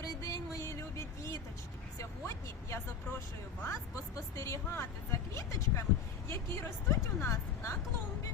Добрий день, мої любі діточки! Сьогодні я запрошую вас поспостерігати за квіточками, які ростуть у нас на клумбі.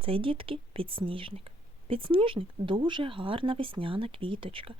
Це дітки підсніжник. Підсніжник дуже гарна весняна квіточка.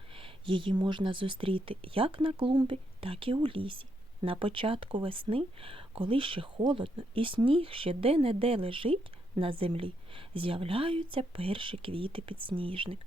Її можна зустріти як на клумбі, так і у лісі. На початку весни, коли ще холодно і сніг ще де-не-де лежить на землі, з'являються перші квіти підсніжник.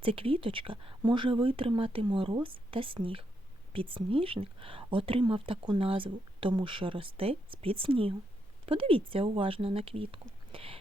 Ця квіточка може витримати мороз та сніг. Підсніжник отримав таку назву, тому що росте з-під снігу. Подивіться уважно на квітку.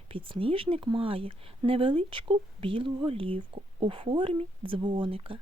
Підсніжник має невеличку білу голівку у формі дзвоника.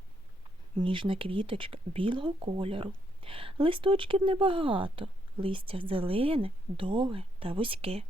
Ніжна квіточка білого кольору. Листочків небагато, листя зелене, довге та вузьке.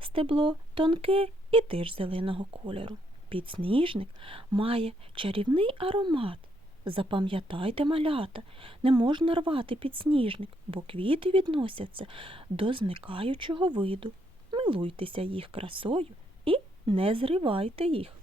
Стебло тонке і теж зеленого кольору. Підсніжник має чарівний аромат. Запам'ятайте, малята, не можна рвати підсніжник, бо квіти відносяться до зникаючого виду. Милуйтеся їх красою і не зривайте їх.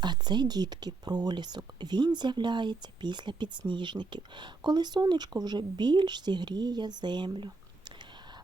А це, дітки, пролісок. Він з'являється після підсніжників, коли сонечко вже більш зігріє землю.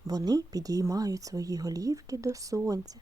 Вони підіймають свої голівки до сонця.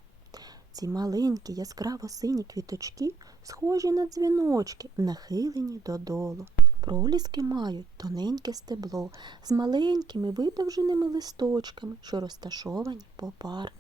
Ці маленькі яскраво сині квіточки схожі на дзвіночки, нахилені додолу. Проліски мають тоненьке стебло з маленькими видовженими листочками, що розташовані попарно.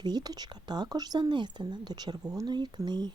Квіточка також занесена до червоної книги.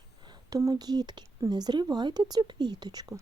Тому, дітки, не зривайте цю квіточку.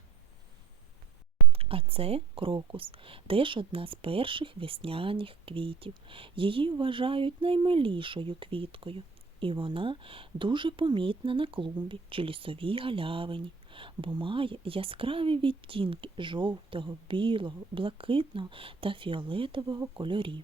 А це крокус, теж одна з перших весняних квітів. Її вважають наймилішою квіткою, і вона дуже помітна на клумбі чи лісовій галявині, бо має яскраві відтінки жовтого, білого, блакитного та фіолетового кольорів.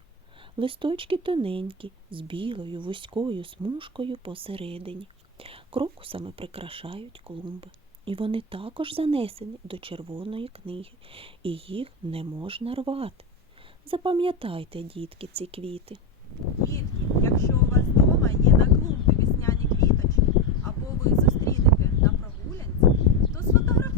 Листочки тоненькі, з білою вузькою смужкою посередині. Крокусами прикрашають клумби. І вони також занесені до червоної книги, і їх не можна рвати. Запам'ятайте, дітки, ці квіти. Дітки, якщо у вас не наклон.